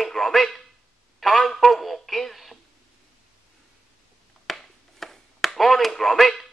Morning, Gromit. Time for walkies. Morning, Gromit.